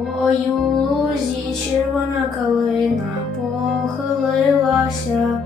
Ой, лузі червона калина похилилася.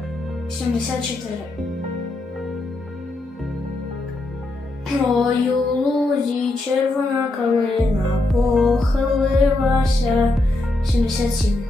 74. Ой, у лузі червона калина похилилася. 77.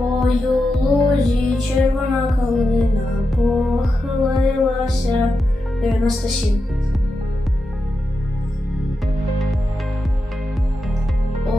Ой, у лузі червона калина похилилася. 97.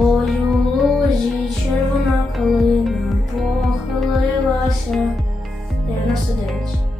У лузі червона калина похилилася. 99.